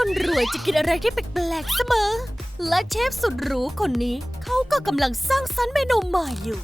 คนรวยจะกินอะไรที่แปลกๆเสมอ และเชฟสุดหรูคนนี้เขาก็กำลังสร้างสรรค์เมนูใหม่อยู่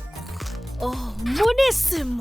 โอ้มูนิซิโม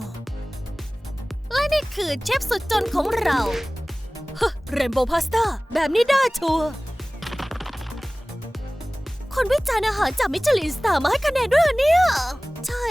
และนี่คือเชฟสุดจนของเราฮะเรนโบว์พาสต้าแบบนี้ได้ชัวร์คนวิจารณ์อาหารจากมิชลินสตาร์มาให้คะแนนด้วยเหรอเนี่ย ใช่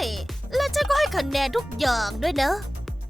และฉันก็ให้คะแนนทุกอย่างด้วยนะ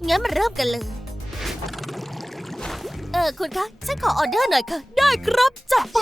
งั้นมาเริ่มกันเลย ออคุณคะฉันขอออเดอร์หน่อยค่ะ ได้ครับจัดไป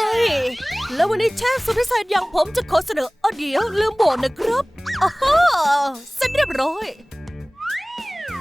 แล้ววันนี้เชฟสุดพิเศษอย่างผมจะขอเสนอเอาเดี๋ยวลืมบอกนะครับอ้าฮะเสร็จเรียบร้อย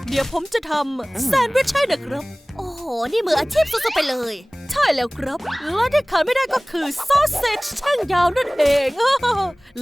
เดี๋ยวผมจะทำแซนด์วิชให้นะครับ โอ้โห นี่มืออาชีพสุดๆไปเลย ใช่แล้วครับ และที่ขาดไม่ได้ก็คือซอสเซจแท่งยาวนั่นเอง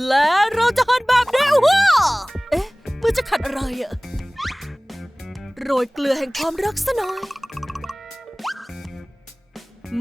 และเราจะหั่นแบบนี้ว้าเอ๊ะมือจะขัดอะไรอะโรยเกลือแห่งความรักซะหน่อย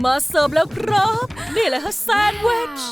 มาเสิร์ฟแล้วครับ นี่แหละฮะแซนด์วิช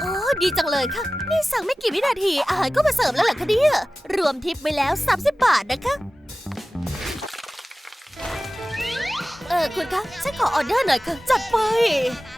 โอ้ดีจังเลยค่ะ นี่สั่งไม่กี่วินาที อาหารก็มาเสิร์ฟแล้วเหรอคะเนี่ยรวมทิปไปแล้ว 30 บาทนะคะ เออคุณคะฉันขอออเดอร์หน่อยค่ะ จัดไป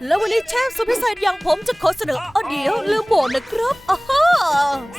แล้ววันนี้เชฟสุดพิเศษอย่างผมจะขอเสนอเอาเดี๋ยวลืมบอกนะครับอ้าฮะ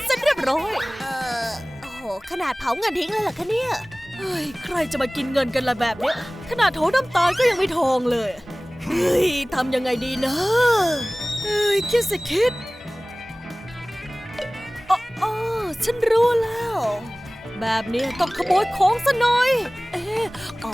เสร็จเรียบร้อย เออโอ้โหขนาดเผาเงินทิ้งเลยเหรอคะเนี่ย เฮ้ย ใครจะมากินเงินกันล่ะแบบเนี้ยขนาดโถน้ำตาลก็ยังไม่ทองเลย เฮ้ยทำยังไงดีนะเฮ้ยคิดสิคิดอ๋อฉันรู้แล้ว แบบนี้ต้องขโมยของซะหน่อย เอ๊ะอ๋อ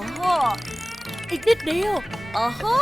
อีกนิดเดียวอ๋อฮะ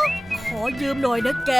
ขอยืมหน่อยนะแก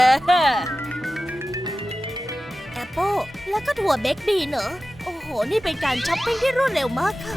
แอปเปิลแล้วก็ถั่วเบคบีเหรอโอ้โห นี่เป็นการช้อปปิ้งที่รวดเร็วมากค่ะ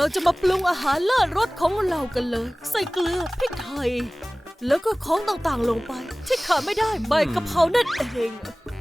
เราจะมาปรุงอาหารเลิศรสของเรากันเลย ใส่เกลือพริกไทย แล้วก็ของต่างๆลงไป ที่ขาดไม่ได้ใบกะเพรานั่นเอง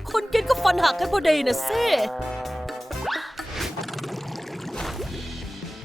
คนกินก็ฟันหักกันพอดีนะเซ่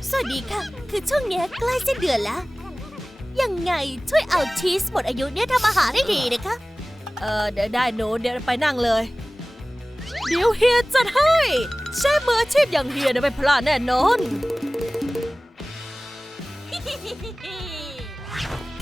สวัสดีค่ะ คือช่วงเนี้ยใกล้สิ้นเดือนแล้ว ยังไงช่วยเอาชีสหมดอายุเนี่ยทำอาหารให้ดีนะคะ เออเดี๋ยวได้หนูเดี๋ยวไปนั่งเลย เดี๋ยวเฮียจัดให้ เชฟมืออาชีพอย่างเฮียเนี่ยไม่พลาดแน่นอน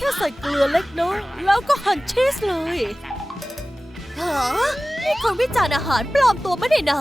แค่ใส่เกลือเล็กน้อยแล้วก็หั่นชีสเลยฮะนี่คนวิจารณ์อาหารปลอมตัวไม่ได้นะ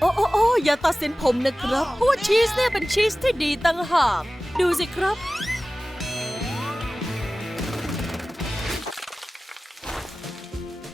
โอ้โอ้โอ้อย่าตัดสินผมนะครับ เพราะว่าชีสเนี่ยเป็นชีสที่ดีตั้งหาก ดูสิครับ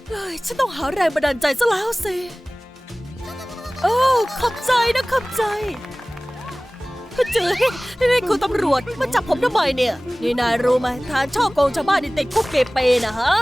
เฮ้ย ฉันต้องหาแรงบันดาลใจซะแล้วสิ โอ้ ขอบใจนะ ขอบใจ เจอนี่นี่คุณตำรวจมาจับผมทำไมเนี่ย นี่นายรู้ไหมฐานช่อโกงชาวบ้านนี่ติดคุกเปเปนะฮะ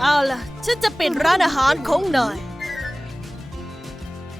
เอาล่ะ ฉันจะปิดร้านอาหารของนาย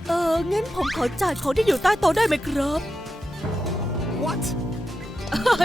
เอองั้นผมขอจ่ายของที่อยู่ใต้โต๊ะได้ไหมครับ What?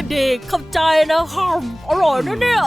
เด็กขอบใจนะฮมอร่อยนะเนี่ย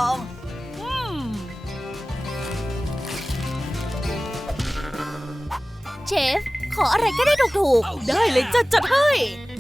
เชฟ ขออะไรก็ได้ถูกๆ ได้เลยจัดจัดให้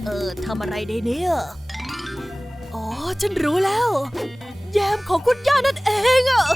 เออทำอะไรได้เนี่ย อ๋อ ฉันรู้แล้ว แยมของคุณย่านั่นเองอะ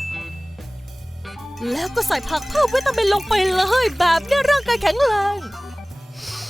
แล้วก็ใส่ผักเพิ่มวิตามินลงไปเลย แบบเนี้ยร่างกายแข็งแรง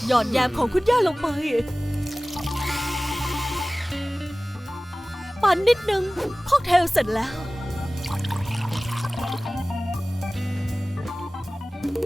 หยอดแยมของคุณย่าลงไป ปั่นนิดนึงค็อกเทลเสร็จแล้ว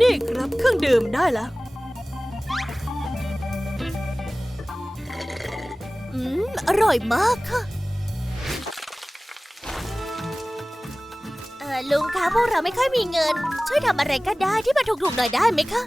นี่ครับเครื่องดื่มได้แล้ว อืม อร่อยมากค่ะ เออลุงคะพวกเราไม่ค่อยมีเงิน ช่วยทำอะไรก็ได้ที่มันถูกๆหน่อยได้ไหมคะ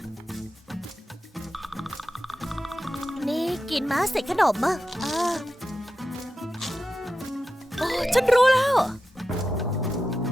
นี่กินม้าใส่ขนมอะอ่าโอ้ฉันรู้แล้ว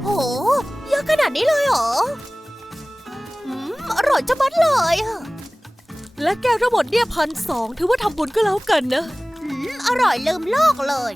โหเยอะขนาดนี้เลยเหรอ อืม อร่อยจะมัดเลยอะ และแก้วทั้งหมดเนี่ยพันสองถือว่าทำบุญก็แล้วกันนะ อืมอร่อยลืมโลกเลย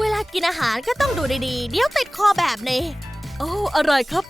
เวลากินอาหารก็ต้องดูดีๆ เดี๋ยวติดคอแบบนี้ โอ้อะไรครับ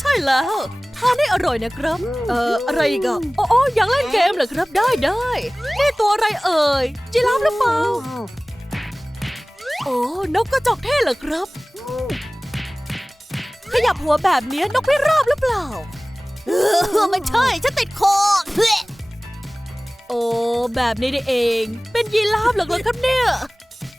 ใช่แล้วทานได้อร่อยนะครับ เอ่ออะไรอีกอะโอ้โอ้อยากเล่นเกมเหรอครับได้ได้นี่ตัวอะไรเอ่ยจิราฟหรือเปล่าโอ้นกกระจอกเทศเหรอครับ ขยับหัวแบบนี้นกพิราบหรือเปล่า เออไม่ใช่ฉันติดคอเฮ้โอ้ โอ้แบบนี้นี่เอง เป็นยีราฟเหรอครับเนี่ย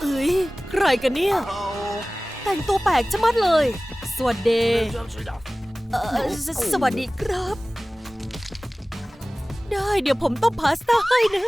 เอ้ยใครกันเนี่ย แต่งตัวแปลกชะมัดเลย สวัสดีเออสสวัสดีครับ ได้เดี๋ยวผมต้มพาสต้าให้นะ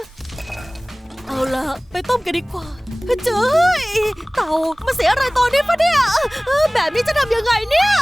เอาละไปต้มกันดีกว่าเจ้ยเต่ามาเสียอะไรตอนนี้ปะเนี่ย แบบนี้จะทำยังไงเนี่ย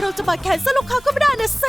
เราจะมาแคนเซิลลูกค้าก็ไม่ได้นะเซ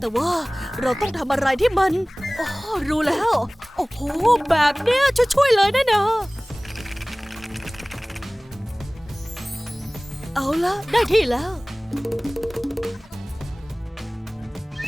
แต่ว่าเราต้องทำอะไรที่มัน โอ้รู้แล้ว โอ้โห แบบเนี้ยช่วยๆเลยนะเนะเอาละได้ที่แล้ว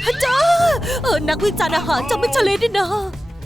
ฮะจ้าเออนักวิจารณ์อาหารจะไม่เฉลยนี่นะ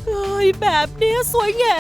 เฮ้ยแบบเนี้ยสวยแง่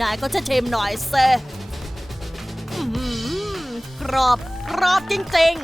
นายก็จะเชมหน่อยเซ รอบกรอบจริง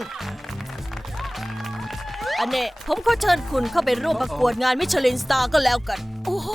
ๆ อันนี้ผมขอเชิญคุณเข้าไปร่วมประกวดงานมิชลินสตาร์ก็แล้วกัน โอ้โห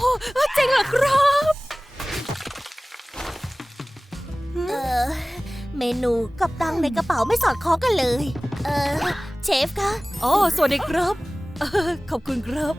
จริงเหรอครับ เออเมนูกับตังค์ในกระเป๋าไม่สอดคล้องกันเลย เออเชฟคะอ๋อสวัสดีครับเออขอบคุณครับ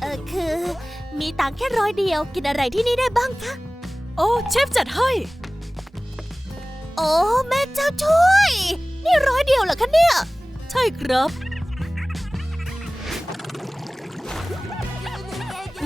เออคือ มีตังค์แค่ร้อยเดียวกินอะไรที่นี่ได้บ้างคะ โอ้เชฟจัดให้ โอ้แม่เจ้าช่วย นี่ร้อยเดียวเหรอคะเนี่ย ใช่ครับ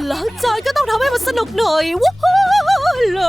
หล้างจานก็ต้องทำให้มันสนุกหน่อยว้าวล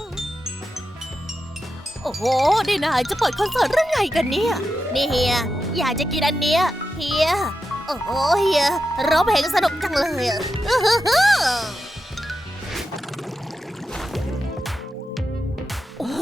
ยโอ้โหนี่นายจะเปิดคอนเสิร์ตเรื่องไงกันเนี่ย นี่เฮีย อยากจะกินอันเนี้ยเฮีย โอ้โหเฮียร้องเพลงสนุกจังเลยอะ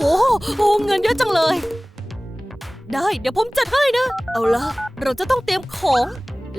โอ้โหโอ้เงินเยอะจังเลย ได้เดี๋ยวผมจัดให้นะ เอาละเราจะต้องเตรียมของ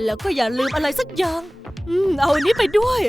แล้วก็อย่าลืมอะไรสักอย่าง อืม เอาอันนี้ไปด้วย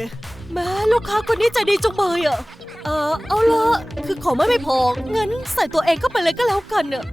แม้ลูกค้าคนนี้ใจดีจังเลยอะ เออเอาละคือของไม่ไม่พอเงินใส่ตัวเองเข้าไปเลยก็แล้วกันเนอะ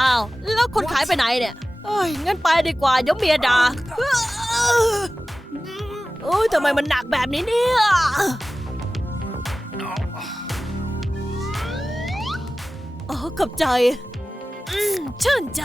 อ้าว แล้วคนขายไปไหนเนี่ยเอ้ยงั้นไปดีกว่าเดี๋ยวเมียด่าโอ้ยทำไมมันหนักแบบนี้เนี่ย ขอบใจ อืมชื่นใจ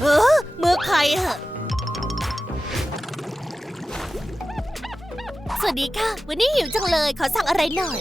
เออมือใครอะสวัสดีค่ะ วันนี้หิวจังเลย ขอสั่งอะไรหน่อย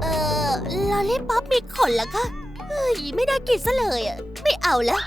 เอ่อลอลลี่ป๊อปมีขนเหรอคะเฮ้ยไม่ได้กินซะเลยอะไม่เอาละ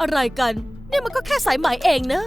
อะไรกัน นี่มันก็แค่สายไหมเองนะ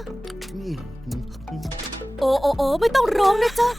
โอ้โอ้โอ้ไม่ต้องร้องนะจ๊ะ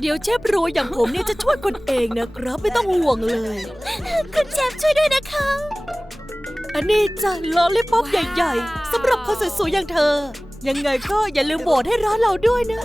เดี๋ยวเชฟรวยอย่างผมเนี่ยจะช่วยคนเองนะครับ ไม่ต้องห่วงเลย คุณเชฟช่วยด้วยนะคะ อันนี้จ้ะลอลลี่ป๊อปใหญ่ ๆสำหรับคนสวยๆอย่างเธอ ยังไงก็อย่าลืมโหวตให้ร้านเราด้วยนะ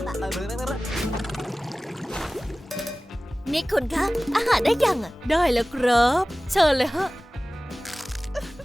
นี่คุณคะ อาหารได้ยังอะได้แล้วครับ เชิญเลยฮะ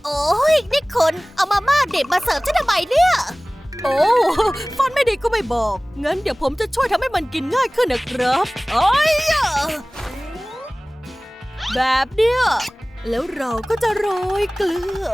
โอ้ยนี่คุณเอามาม่าเด็ดมาเสิร์ฟฉันทำไมเนี่ย โอ้ฟันไม่ดีก็ไม่บอก งั้นเดี๋ยวผมจะช่วยทำให้มันกินง่ายขึ้นนะครับโอ้ยอะแบบเนี้ยแล้วเราก็จะโรยเกลือ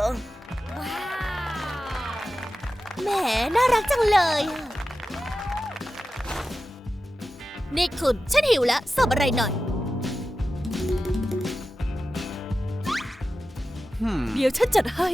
แหมน่ารักจังเลยอะนี่คุณฉันหิวแล้วเสิร์ฟอะไรหน่อย Hmm. เดี๋ยวฉันจัดให้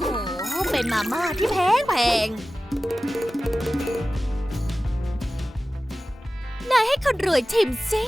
โอ้โห เป็นมาม่าที่แพงแพงนายให้คนรวยชิมสิ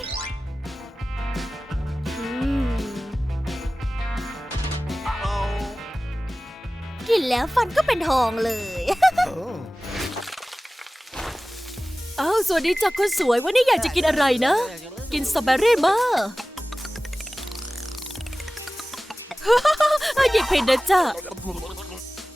กินแล้วฟันก็เป็นทองเลยอ้าวสวัสดีจ้ะคนสวยวันนี้อยากจะกินอะไรนะ กินสตรอเบอรี่มา หยิบผิดนะจ๊ะ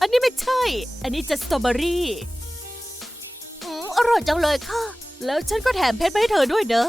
อันนี้ไม่ใช่ อันนี้จะสตรอเบอรี่อืมอร่อยจังเลยค่ะ แล้วฉันก็แถมเพชรมาให้เธอด้วยเนอะ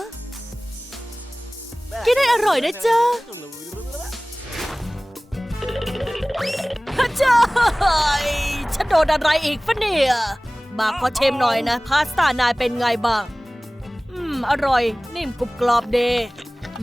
กินได้อร่อยนะจ๊ะจ้ายฉันโดนอะไรอีกฟะเนี่ย มาขอเชมหน่อยนะ พาสต้านายเป็นไงบ้าง อืม อร่อย นิ่มกรุบกรอบเด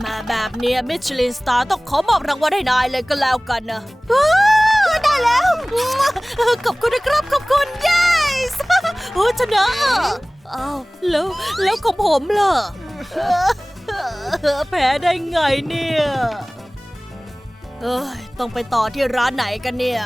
มาแบบเนี้ยมิชลินสตาร์ต้องขอมอบรางวัลให้นายเลยก็แล้วกันนะว้าวได้แล้วเออขอบคุณนะครับ ขอบคุณ yes โอ้ชนะอ้าวแล้วแล้วของผมล่ะแพ้ได้ไงเนี่ยเอ้ยต้องไปต่อที่ร้านไหนกันเนี่ย